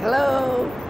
Hello.